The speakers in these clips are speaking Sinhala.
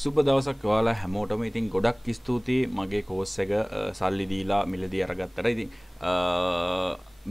සුබ දවසක් ඔයාලා හැමෝටම ඉතින් ගොඩක් ස්තුතියි. මගේ කෝස් එක සල්ලි දීලා මිලදී අරගත්තට. ඉතින්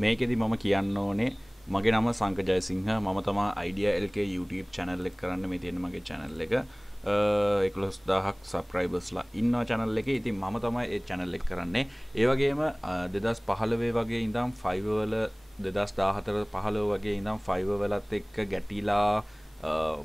මේකෙදි මම කියන්න ඕනේ මගේ නම සංක ජයසිංහ. මම තමා අයිඩිය එල්ක YouTube චැනල් එක කරන්න. මේ තියෙන මගේ චැනල් එක. එක්ලොස් දහක් සප්‍රයිබස්ලා ඉන්න චැනල් එක. ඉතින් මම තමයි ඒ චැනල් එක කරන්නේ. ඒවගේම දෙදස් පහළවේ වගේ ඉඳම් ෆයිවවල දෙදස් දාහතර පහළව වගේ ඉඳම් ෆයිව වෙලත් එක්ක ගැටිලා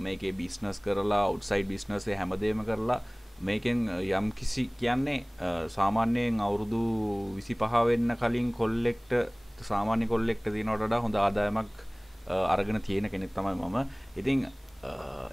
මේකේ බිස්නස් කරලා ඔට්සයිඩ් බිස්නස් හැමදේම කරලා මේකෙන් යම් කිසි කියන්නේ සාමාන්‍යයෙන් අවුරුදු විසි පහවෙන්න කලින් කොල්ලෙක්ට සාමාන්‍ය කොල්ලෙක්ට තිනොටට හොඳ ආදායමක් අරගෙන තියෙන කෙනෙක් තමයි මම. ඉතිං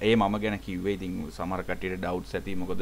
ඒ මම ගැන කිව්වේ ඉතින් සමරකටට ඩව් ඇති. මොකද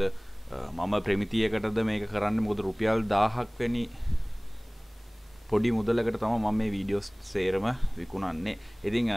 මම ප්‍රමිතියකටද මේක කරන්න? මොකද රුපියල් දාහක් වැනි පොඩි මුදලකට තම මම මේ වීඩියෝස් සේරම විකුණන්නේ. ඉතිං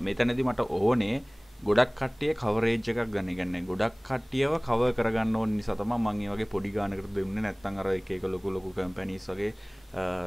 මෙතැනදි මට ඕනේ ගොඩක් කට්ටිය කවරේජ් එකක් ගන්න. ගන්න ගොඩක් කට්ටියව කව කරගන්න ඕන නිසා තමයි මම මේ වගේ පොඩි ගානකට දෙන්නේ. නැත්නම් අර එක එක ලොකු ලොකු කම්පැනිස් වගේ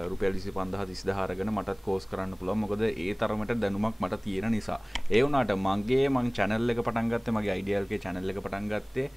රුපියල් 25000 30000 අරගෙන මටත් කෝස් කරන්න පුළුවන්. මොකද ඒ තරමට දැනුමක් මට තියෙන නිසා. ඒ වුණාට මගේ මං channel එක පටන් ගත්තේ මගේ IDL ගේ channel එක පටන් ගත්තේ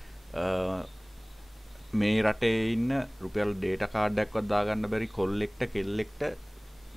මේ රටේ ඉන්න රුපියල් ඩේටා කාඩ් එකක්වත් දාගන්න බැරි කොල්ලෙක්ට කෙල්ලෙක්ට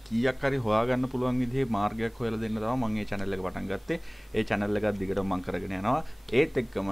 කීයක් හරි හොයාගන්න පුළුවන් විදිහේ මාර්ගයක් හොයලා දෙන්න තමයි මම මේ channel එක පටන් ගත්තේ. ඒ channel එකත් දිගටම මම කරගෙන යනවා. ඒත් එක්කම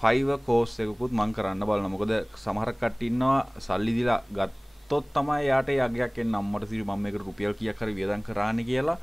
ෆයිව කෝස් එකකුත් මම කරන්න බලනවා. මොකද සමහර කට්ටිය ඉන්නවා සල්ලි දීලා ගත්තොත් තමයි යාට යගයක් එන්න අම්මට සිරි මම මේකට රුපියල් කීයක් හරි වියදම් කරානේ කියලා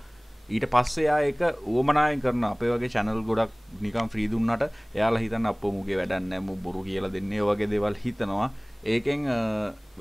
ඊට පස්සේ යා ඒක උවමනායෙන් කරන අපේ වගේ channel ගොඩක් නිකන් ෆ්‍රී දුන්නාට එයාලා හිතන්න අපෝ මුගේ වැඩක් නැහැ මු බොරු කියලා දෙන්නේ ඔය වගේ දේවල් හිතනවා. ඒකෙන්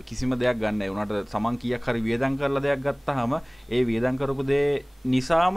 කිසිම දෙයක් ගන්න වුණට සමන් කියක් හරි වියදම් කරලා දෙයක් ගත්තාම ඒ වියදම් කරපු දේ නිසාම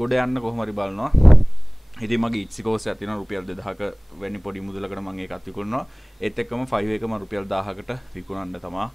ගොඩ යන්න කොහොමරි බලනවා. ඉතින් මගේ ඉත්සිකෝස් ඇතින රුපියල් 2000ක වැනි පොඩි මුදලකට මම ඒකත් විකුණනවා. ඒත් එක්කම 5 එකම රුපියල් 1000කට විකුණන්න තමා.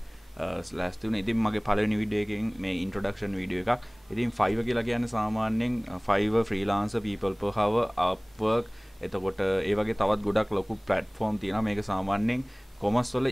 ස්ලෑස් තුන ඉතින් මගේ පළවෙනි වීඩියෝ එකෙන් මේ ඉන්ට්‍රොඩක්ෂන් වීඩියෝ එකක්. ඉතින් 5 කියලා කියන්නේ සාමාන්‍යයෙන් uh, 5 freelancer people per hour upwork. එතකොට ඒ වගේ තවත් ගොඩක් ලොකු ප්ලට්ෆෝම් තියෙනවා. මේක සාමාන්‍යයෙන් කොමස් වල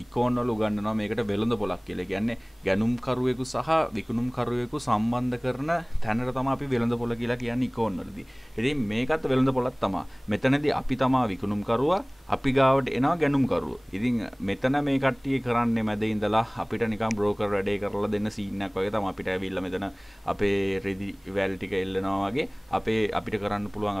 ඉකෝන් වල උගන්වනවා මේකට වෙළඳ පොලක් කියලා. කියන්නේ ගැනුම් කරුවෙකු සහ විකුණුම් කරුවෙකු සම්බන්ධ කරන තැනට තමයි අපි වෙළඳ පොල කියලා කියන්නේ ඉකෝන් වලදී. ඉතින් මේකත් වෙළඳ පොලක් තමයි. මෙතනදී අපි තමයි විකුණුම් කරුවා අපි ගාවට එනවා ගැනුම් කරුවා. ඉතින් මෙතන මේ කට්ටිය කරන්නේ මැද ඉඳලා අපිට නිකන් බ්‍රෝකර් වැඩේ කරලා දෙන්න සීන් එකක් වගේ තමයි අපිට ඇවිල්ලා මෙතන අපේ රෙදි වැල් ටික එල්ලනවා වගේ අපේ අපිට කරන්න පුළුවන්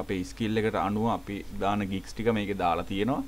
අපේ ස්කිල් එකට අනුව අපි දාන ගිග්ස් ටික මේකේ දාලා තියෙනවා.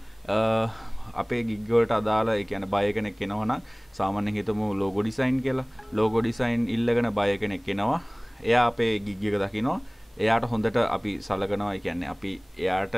අපේ ගිග්ගවලට අදාළ ඒ කියන්නේ බය කෙනෙක් එනවනම් සාමාන්‍යයෙන් හිතමු ලෝගෝ ඩිසයින් කියලා. ලෝගෝ ඩිසයින් ඉල්ලගෙන බය කෙනෙක් එනවා. එයා අපේ ගිග් එක දකිනවා. එයාට හොඳට අපි සලකනවා. ඒ කියන්නේ අපි එයාට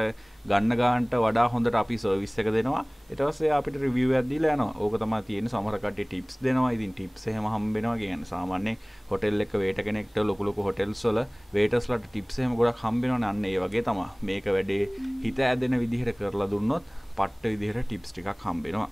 ගන්න ගානට වඩා හොඳට අපි සර්විස් එක දෙනවා. ඊට පස්සේ අපිට රිවිව් එකක් දීලා යනවා. ඕක තමයි තියෙන සමහර කට්ටිය ටිප්ස් දෙනවා. ඉතින් ටිප්ස් එහෙම හම්බ වෙනවා කියන්නේ සාමාන්‍යයෙන් හොටෙල් එක වේට කෙනෙක්ට ලොකු ලොකු හොටෙල්ස් වල වේටර්ස්ලාට ටිප්ස් එහෙම ගොඩක් හම්බ වෙනවනේ. අන්න ඒ වගේ තමයි. මේක වැඩේ හිත ඇදෙන විදිහට කරලා දුන්නොත් පට්ට විදිහට ටිප්ස් ටිකක් හම්බෙනවා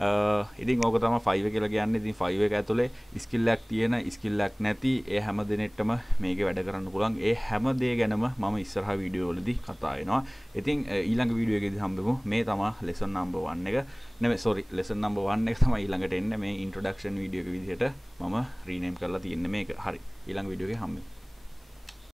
ඉතින් ඕක තම ෆයිව කියලා කියන්න. ඉතින් ෆයිව එක ඇතුලේ ස්කිල්ලක් තියෙන ස්කිල්ලක් නැති ඒ හැම දෙනෙට්ටම මේක වැඩ කරන්න පුළුවන්. ඒ හැම දේ ගැනම මම ඉස්සරහ වීඩියෝ වලදී කතා වෙනවා. ඉතින් ඊළඟ වීඩියෝ එකේදී හම්බෙමු. මේ තමයි ලෙසන් නම්බර් 1 එක. නෙමෙයි සෝරි ලෙසන් නම්බර් 1 එක තමයි ඊළඟට එන්නේ. මේ ඉන්ට්‍රොඩක්ෂන් වීඩියෝ එක විදිහට මම රීනේම් කරලා තියෙන්නේ මේක. හරි. ඊළඟ වීඩියෝ එකේ හම්බෙමු.